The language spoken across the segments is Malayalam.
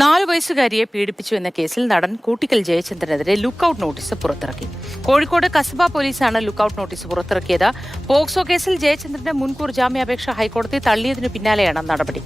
നാലു വയസ്സുകാരിയെ പീഡിപ്പിച്ചു എന്ന കേസിൽ നടൻ കൂട്ടിക്കൽ ജയചന്ദ്രനെതിരെ ലുക്കൌട്ട് നോട്ടീസ് പുറത്തിറക്കി. കോഴിക്കോട് കസബ പോലീസാണ് ലുക്കൌട്ട് നോട്ടീസ് പുറത്തിറക്കിയത്. പോക്സോ കേസിൽ ജയചന്ദ്രന്റെ മുൻകൂർ ജാമ്യാപേക്ഷ ഹൈക്കോടതി തള്ളിയതിനു പിന്നാലെയാണ് നടപടി.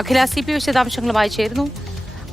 അഖില സി പി വിശദാംശങ്ങളുമായി ചേരുന്നു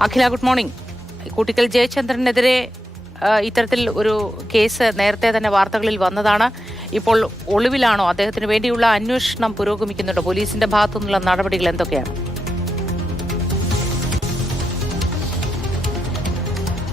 അഖില ഗുഡ് മോർണിംഗ്. കൂട്ടിക്കൽ ജയചന്ദ്രനെതിരെ ഇത്തരത്തിൽ ഒരു കേസ് നേരത്തെ തന്നെ വാർത്തകളിൽ വന്നതാണ്. ഇപ്പോൾ ഒളിവിലാണോ അദ്ദേഹത്തിന് വേണ്ടിയുള്ള അന്വേഷണം പുരോഗമിക്കുന്നുണ്ടോ? പോലീസിന്റെ ഭാഗത്തുനിന്നുള്ള നടപടികൾ എന്തൊക്കെയാണ്?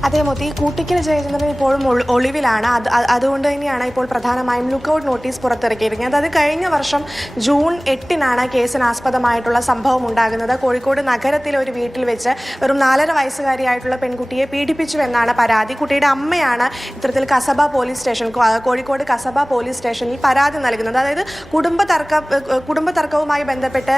അതേ മോത്തി കൂട്ടിക്കൽ ജയചന്ദ്രൻ ഇപ്പോഴും ഒളിവിലാണ്. അത് അത് അതുകൊണ്ട് തന്നെയാണ് ഇപ്പോൾ പ്രധാനമായും ലുക്കൌട്ട് നോട്ടീസ് പുറത്തിറക്കിയിരിക്കുന്നത്. അത് കഴിഞ്ഞ വർഷം ജൂൺ എട്ടിനാണ് കേസിന് ആസ്പദമായിട്ടുള്ള സംഭവം ഉണ്ടാകുന്നത്. കോഴിക്കോട് നഗരത്തിലെ ഒരു വീട്ടിൽ വെച്ച് വെറും നാലര വയസ്സുകാരിയായിട്ടുള്ള പെൺകുട്ടിയെ പീഡിപ്പിച്ചു എന്നാണ് പരാതി. കുട്ടിയുടെ അമ്മയാണ് ഇത്തരത്തിൽ Kasaba police station Kozhikode Kasaba police സ്റ്റേഷനിൽ പരാതി നൽകുന്നത്. അതായത് കുടുംബ തർക്ക കുടുംബ തർക്കവുമായി ബന്ധപ്പെട്ട്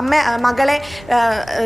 അമ്മ മകളെ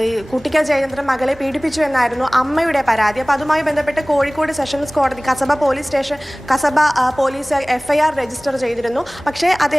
ഈ കുട്ടിക്കൽ ജയചന്ദ്രൻ മകളെ പീഡിപ്പിച്ചു എന്നായിരുന്നു അമ്മയുടെ പരാതി. അപ്പോൾ അതുമായി ബന്ധപ്പെട്ട് കോഴിക്കോട് സെഷൻസ് കോടതി Kasaba police station Kasaba police FIR register ചെയ്തിരുന്നു. പക്ഷേ അത്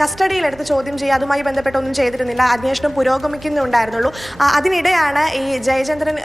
കസ്റ്റഡിയിലെടുത്ത് ചോദ്യം ചെയ്യുക അതുമായി ബന്ധപ്പെട്ട് ഒന്നും ചെയ്തിരുന്നില്ല. അന്വേഷണം പുരോഗമിക്കുന്നുണ്ടായിരുന്നുള്ളൂ. അതിനിടെയാണ് ഈ ജയചന്ദ്രൻ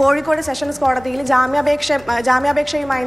കോഴിക്കോട് സെഷൻസ് കോടതിയിൽ ജാമ്യാപേക്ഷ ജാമ്യാപേക്ഷയുമായി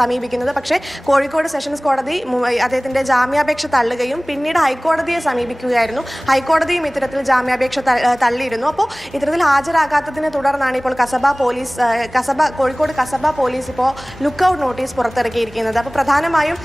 സമീപിക്കുന്നത്. പക്ഷേ കോഴിക്കോട് സെഷൻസ് കോടതി അദ്ദേഹത്തിന്റെ ജാമ്യാപേക്ഷ തള്ളുകയും പിന്നീട് ഹൈക്കോടതിയെ സമീപിക്കുകയായിരുന്നു. ഹൈക്കോടതിയും ഇത്തരത്തിൽ ജാമ്യാപേക്ഷ തള്ളിയിരുന്നു. അപ്പോൾ ഇത്തരത്തിൽ ഹാജരാകാത്തതിനെ തുടർന്നാണ് ഇപ്പോൾ കസബ പോലീസ് കസബ കോഴിക്കോട് കസബ പോലീസ് ഇപ്പോൾ ലുക്കൗട്ട് നോട്ടീസ് പുറത്തിറക്കിയിരിക്കുന്നത്. അപ്പോൾ പ്രധാനമായും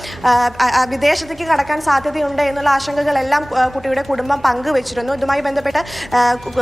വിദേശത്തേക്ക് കടക്കാൻ സാധ്യതയുണ്ട് എന്നുള്ള ആശങ്കകളെല്ലാം കുട്ടിയുടെ കുടുംബം പങ്കുവച്ചിരുന്നു. ഇതുമായി ബന്ധപ്പെട്ട്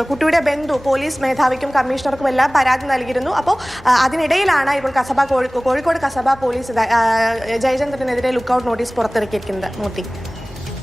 കുട്ടിയുടെ ബന്ധു പോലീസ് മേധാവിക്കും കമ്മീഷണർക്കും എല്ലാം പരാതി നൽകിയിരുന്നു. അപ്പോൾ അതിനിടയിലാണ് ഇപ്പോൾ കസബ കോഴി- കോഴിക്കോട് കസബ പോലീസ് ജയചന്ദ്രനെതിരെ ലുക്ക് ലുക്കൌട്ട് നോട്ടീസ് പുറത്തിറക്കിയിരിക്കുന്നത്. മൂർത്തി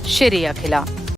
ശരി അഖില.